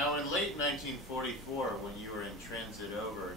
Now, in late 1944, when you were in transit over,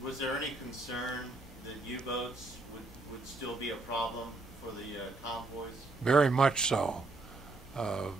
was there any concern that U-boats would, would still be a problem for the uh, convoys? Very much so. Uh,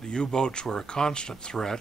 the U-boats were a constant threat,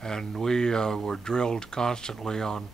and we uh, were drilled constantly on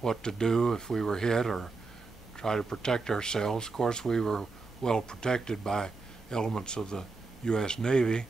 what to do if we were hit or try to protect ourselves. Of course, we were well protected by elements of the U.S. Navy,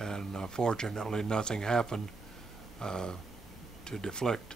and uh, fortunately, nothing happened uh, to deflect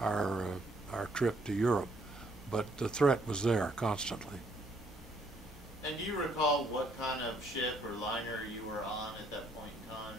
our uh, our trip to Europe. But the threat was there constantly. And do you recall what kind of ship or liner you were on at that point in time?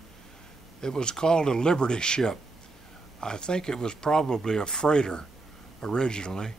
It was called a Liberty ship. I think it was probably a freighter originally,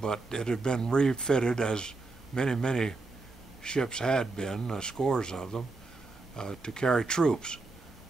but it had been refitted as many, many ships had been, uh, scores of them, uh, to carry troops.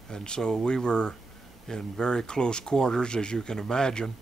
And so we were in very close quarters, as you can imagine.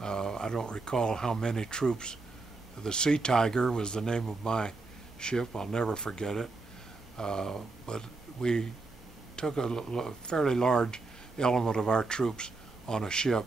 Uh, I don't recall how many troops. The Sea Tiger was the name of my ship. I'll never forget it. Uh, but we took a fairly large element of our troops on a ship,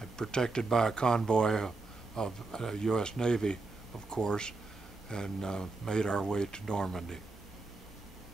uh, protected by a convoy of, of uh, U.S. Navy, of course, and uh, made our way to Normandy.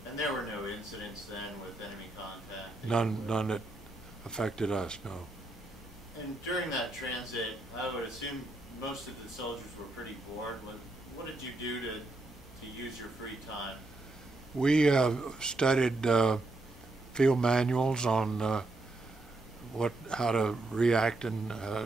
And there were no incidents then with enemy contact? None, none that affected us. No. And during that transit, I would assume most of the soldiers were pretty bored. What, what did you do to, to use your free time? We uh, studied uh, field manuals on uh, what how to react, and uh,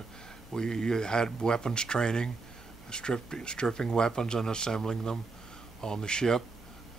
we had weapons training, strip, stripping weapons and assembling them on the ship.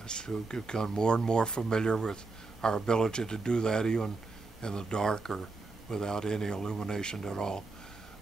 So we become more and more familiar with our ability to do that, even in the dark or without any illumination at all.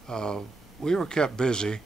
Uh, we were kept busy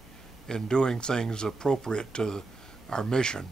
in doing things appropriate to our mission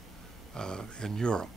uh, in Europe.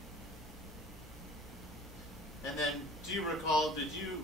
And then, do you recall, did you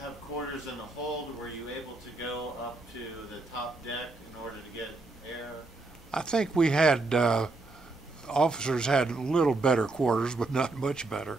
have quarters in the hold? Were you able to go up to the top deck in order to get air? I think we had uh, officers had a little better quarters, but not much better.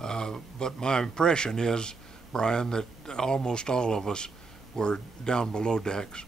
Uh, but my impression is, Brian, that almost all of us were down below decks.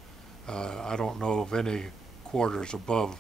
Uh, I don't know of any quarters above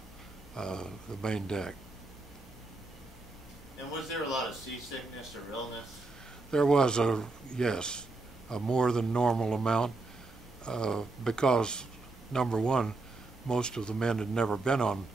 uh, the main deck. And was there a lot of seasickness or illness? There was a yes, a more than normal amount uh, because number one, most of the men had never been on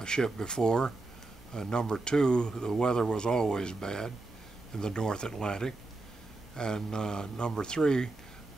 a ship before. Uh, number two, the weather was always bad in the North Atlantic, and uh, number three,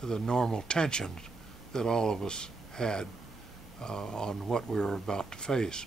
the normal tensions that all of us had uh, on what we were about to face.